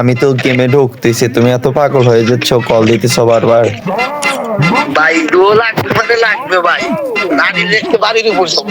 আমি তো গেমে ঢুকতেছি তুমি এত পাগল হয়ে যাচ্ছ কল দিতেছ বারবার। ভাই দু লাখ মানে লাগবে ভাই। নারী দেখতে বাড়ির উপর সব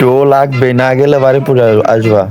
ডো লাগবে না গেলে বাড়ি পুরো আসবা।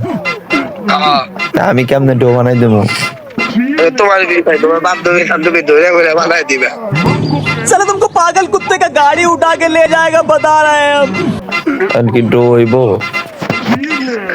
আমি কেমনে ডো বানাই দেবো? তোমার তোমার বান্ধবী বান্ধবী ধরে ধরে বানাই দিবে? সালা তুমকো পাগল কুত্তে কা গাড়ি উঠা কে লে যায়গা বতা রহে হ্যাঁ কি ডো হইব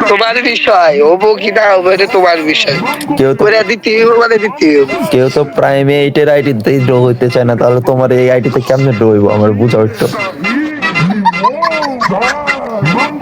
তোমার বিষয় হব কি না হব এটা তোমার বিষয়। কেউ তো করে দিতে হইব মানে দিতে হইব। কেউ তো প্রাইমে এইটের আইডিতেই ড্র হইতে চায় না তাহলে তোমার এই আইডিতে কেমনে ড্র হইব আমার বুঝা একটু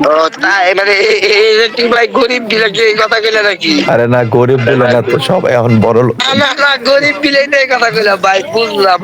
ও তাই মানে এ- এ- এই যে কি ভাই গরিব বিলাকে এই কথা কইলে নাকি? আরে না গরিব বলে না তো সবাই এখন বড় লোক না না না গরিব বিলাই তো এই কথা কইলাম ভাই বুঝলাম।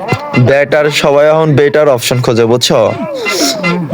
বেটার সবাই এখন বেটার অপশন খোঁজে বুঝছ?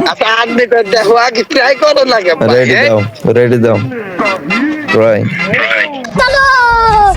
আচ্ছা আগে তো দেখো আগে ট্রাই করো লাগে রেডি হ্যাঁ? দাও রেডি দাও। রাইট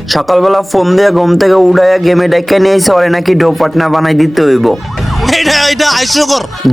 সকালবেলা ফোন দিয়ে ঘুম থেকে উড়াইয়া গেমে ডেকে নিয়েছে ওরে নাকি ডো পাটনা বানাই দিতে হইব।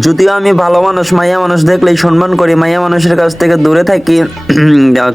যদিও আমি ভালো মানুষ মাইয়া মানুষ দেখলেই সম্মান করি মাইয়া মানুষের কাছ থেকে দূরে থাকি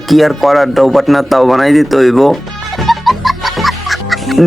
কি আর করার ডৌপাটনা তাও বানাই দিতে হইব।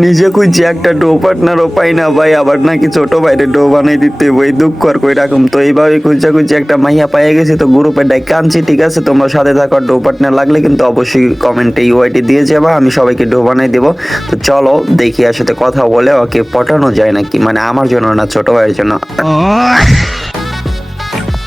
নিজে খুঁজছি একটা ডো পার্টনারও পাই না ভাই আবার নাকি ছোট ভাইরে ডো বানাই দিতে এই দুঃখ আর কই রাখুম। তো এইভাবে খুঁজছে খুঁজছে একটা মাইয়া পাইয়ে গেছি তো গ্রুপে ডাইকে আনছি ঠিক আছে তোমরা সাথে থাকো ডো পার্টনার লাগলে কিন্তু অবশ্যই কমেন্টে ইউআইটি দিয়ে যাবা আমি সবাইকে ডো বানাই দেবো। তো চলো দেখি আর সাথে কথা বলে ওকে পটানো যায় নাকি মানে আমার জন্য না ছোট ভাইয়ের জন্য।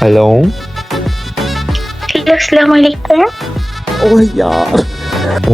হ্যালো আসসালামু আলাইকুম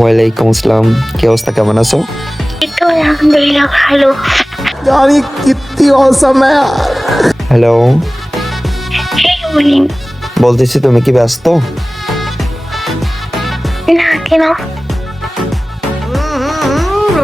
ওয়ালাইকুম আসসালাম কি অবস্থা কেমন আছো? তো আলহামদুলিল্লাহ ভালো यार ये कितनी औसम है यार হ্যালো হ্যাঁ বলিন বলতেছি তুমি কি ব্যস্ত না কেন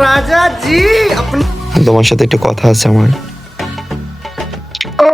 राजा जी अपनी তোমার সাথে একটু কথা আছে আমার ও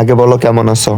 আগে বলো কেমন আছো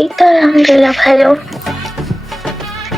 এই তো আলহামদুলিল্লাহ ভালো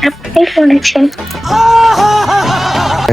আপনি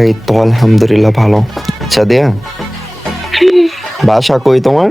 এই তো আলহামদুলিল্লাহ ভালো। আচ্ছা দিয়া? বাসা কই তোমার?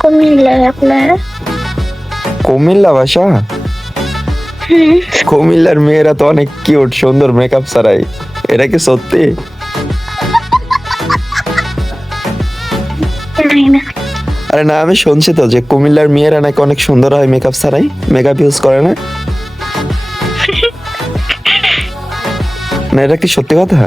কুমিল্লায় আপনার? কুমিল্লা বাসা? কুমিল্লার মেয়েরা তো অনেক কিউট সুন্দর মেকআপ ছাড়াই। এটা কি সত্যি? না। আরে না আমি শুনছি তো যে কুমিল্লার মেয়েরা নাকি অনেক সুন্দর হয় মেকআপ ছাড়াই। মেকআপ ইউজ করে না? না এটা কি সত্যি কথা?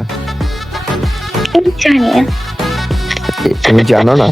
তুমি জানো না?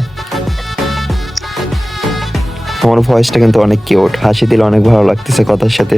তোমার ভয়েসটা কিন্তু অনেক কিউট হাসি দিলে অনেক ভালো লাগতেছে কথার সাথে।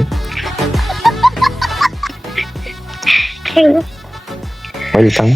ওয়েলকাম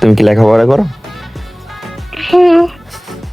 তুমি কি লেখাপড়া করো?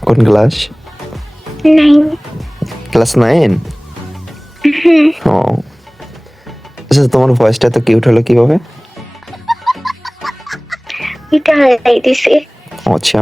কোন ক্লাস? নাই ক্লাস নাইন? ও। আচ্ছা তোমার ভয়েসটা তো কিউট হলো কীভাবে? এটা হারাই দিছে। আচ্ছা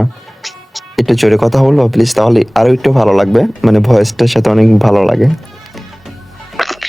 একটু জোরে কথা বলব প্লিজ তাহলে আরও একটু ভালো লাগবে। মানে ভয়েসটার সাথে অনেক ভালো লাগে।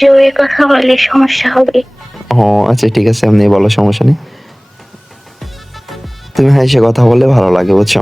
জোরে কথা বললে সমস্যা হবে। ও আচ্ছা ঠিক আছে এমনি বলো সমস্যা নেই। তুমি হেসে কথা বললে ভালো লাগে বুঝছ?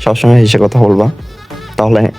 সবসময় হেসে কথা বলবা তাহলে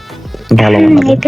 ভালো মানাবে মেয়ে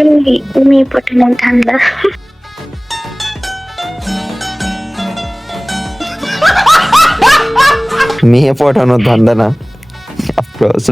মেয়ে পটানোর ধান্দা না।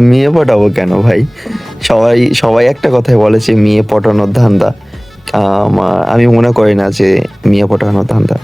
মেয়ে পটাবো কেন ভাই? সবাই সবাই একটা কথাই বলেছে মেয়ে পটানোর ধান্দা। আমা- আমি মনে করি না যে মেয়ে পটানোর ধান্দা।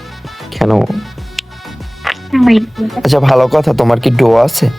কেন? আচ্ছা ভালো কথা তোমার কি ডো আছে?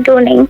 দো নেই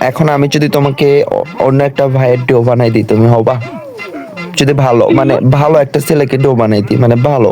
এখন আমি যদি তোমাকে অন্য একটা ভাইয়ের ডো বানাই দিই তুমি হবা? যদি ভালো মানে ভালো একটা ছেলেকে ডো বানাই দিই মানে ভালো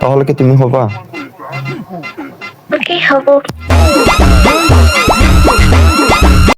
তাহলে কি তুমি হবা? ওকে হব।